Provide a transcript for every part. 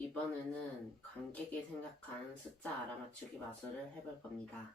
이번에는 관객이 생각한 숫자 알아맞추기 마술을 해볼 겁니다.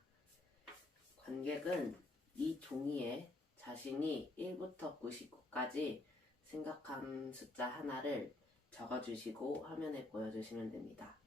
관객은 이 종이에 자신이 1부터 99까지 생각한 숫자 하나를 적어주시고 화면에 보여주시면 됩니다.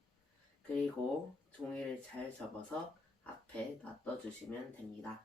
그리고 종이를 잘 접어서 앞에 놔둬주시면 됩니다.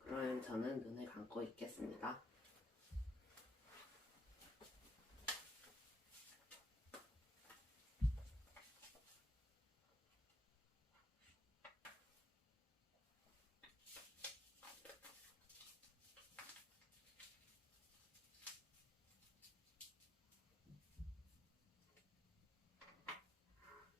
그러면 저는 눈을 감고 있겠습니다.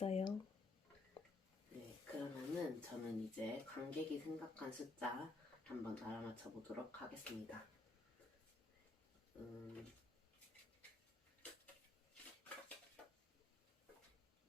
됐어요. 네, 그러면은 저는 이제 관객이 생각한 숫자 한번 알아맞혀 보도록 하겠습니다. 음,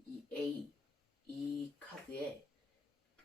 이 A, 이 카드에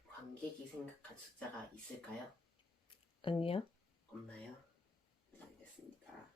관객이 생각한 숫자가 있을까요? 아니요. 없나요? 네, 알겠습니다.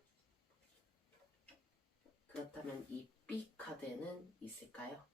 그렇다면 이 B 카드에는 있을까요?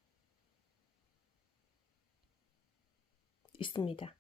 있습니다.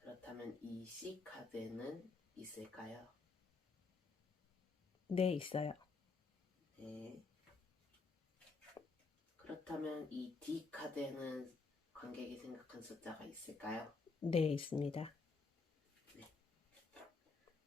그렇다면 이 C 카드에는 있을까요? 네, 있어요. 네. 그렇다면 이 D 카드에는 관객이 생각한 숫자가 있을까요? 네, 있습니다.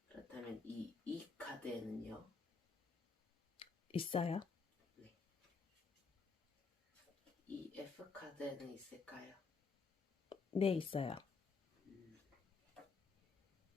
그렇다면 이 E 카드에는요? 있어요. 이 F 카드에는 있을까요? 네, 있어요.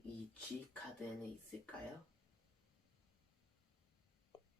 이 G 카드에는 있을까요?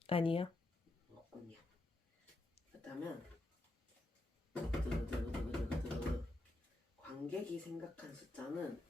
아니요. 없군요. 그렇다면 두두두두두두두. 관객이 생각한 숫자는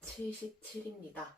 77입니다.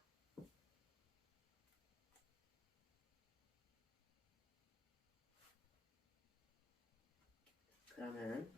그러면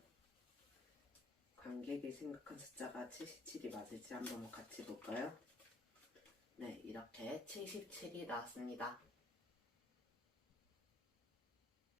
관객이 생각한 숫자가 77이 맞을지 한번 같이 볼까요? 네, 이렇게 77이 나왔습니다.